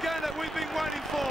game that we've been waiting for.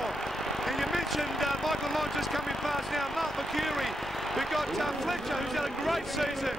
And you mentioned uh, Michael Long just coming past now. Mark Mercuri. We've got uh, Fletcher, who's had a great season.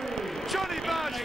Johnny Barnes,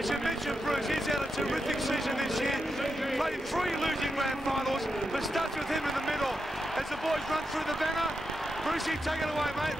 as you mentioned, Bruce, he's had a terrific season this year. Played three losing grand finals, but starts with him in the middle. As the boys run through the banner, Brucey, take it away, mate.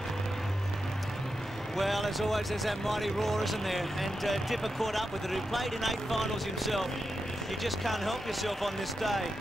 Well, as always, there's that mighty roar, isn't there? And uh, Dipper caught up with it, who played in eight finals himself. You just can't help yourself on this day.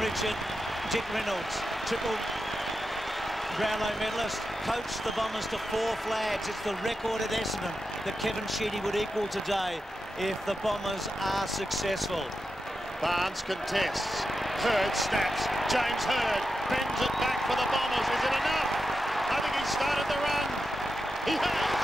Richard, Dick Reynolds, triple Brownlow medalist, coached the Bombers to four flags. It's the record at Essendon that Kevin Sheedy would equal today if the Bombers are successful. Barnes contests. Hird snaps. James Hird bends it back for the Bombers. Is it enough? I think he started the run. He has.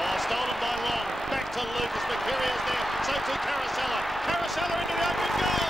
Oh, stolen by Long. Back to Lucas. Mercuri is there. So to Caracella. Caracella into the open goal.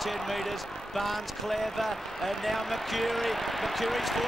10 metres. Barnes clever, and now Mercuri. Mercuri's 45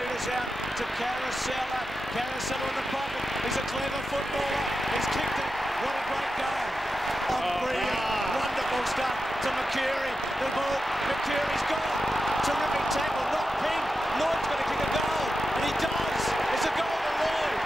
metres out to Caracella. Caracella in the pocket. He's a clever footballer. He's kicked it. What a great goal. Oh, oh brilliant. Wonderful stuff to Mercuri. The ball. Mercuri's gone. Terrific tackle. Not Ping. Lloyd's going to kick a goal, and he does. It's a goal to Lloyd.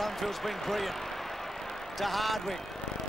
Blumfield's been brilliant. To Hardwick.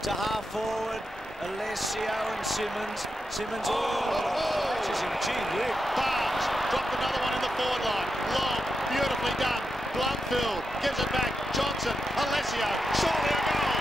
To half forward. Alessio and Simmons. Simmons, oh, oh, catches him. Gee, whip. Barnes dropped another one in the forward line. Long, beautifully done. Blumfield gives it back. Johnson, Alessio, surely a goal.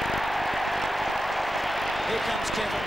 Here comes Kevin.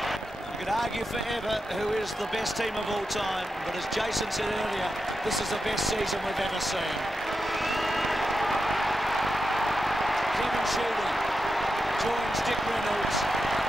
You could argue forever who is the best team of all time, but as Jason said earlier, this is the best season we've ever seen. Kevin Sheedy joins Dick Reynolds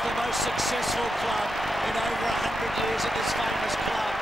the most successful club in over 100 years at this famous club.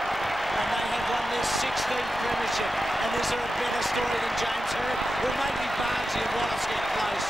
And they have won their 16th premiership. And is there a better story than James Hird? Well, maybe Barnsley and Wallis get close.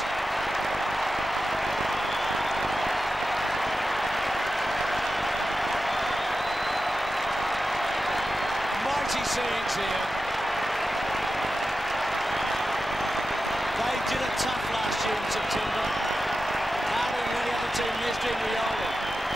Mighty scenes here. They did it tough last year in September team, here's Dean Rioli.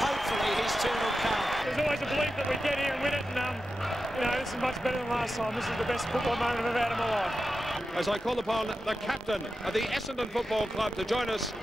Hopefully his turn will come. There's always a belief that we get here and win it, and um, you know, this is much better than last time. This is the best football moment I've ever had in my life. As I call upon the captain of the Essendon Football Club to join us,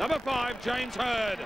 number five, James Hird.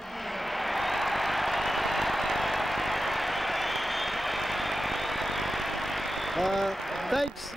Uh, thanks,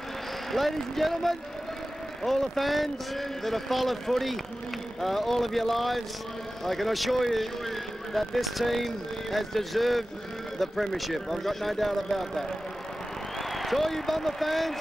ladies and gentlemen, all the fans that have followed footy uh, all of your lives. I can assure you that this team has deserved the premiership. I've got no doubt about that. To all you Bomber fans,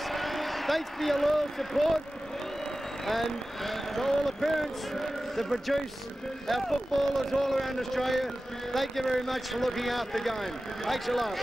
thanks for your loyal support and to all the parents that produce our footballers all around Australia, thank you very much for looking after the game. Thanks a lot.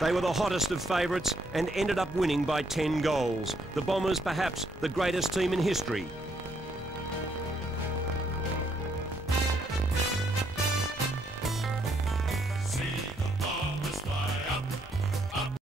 They were the hottest of favourites and ended up winning by 10 goals. The Bombers, perhaps the greatest team in history,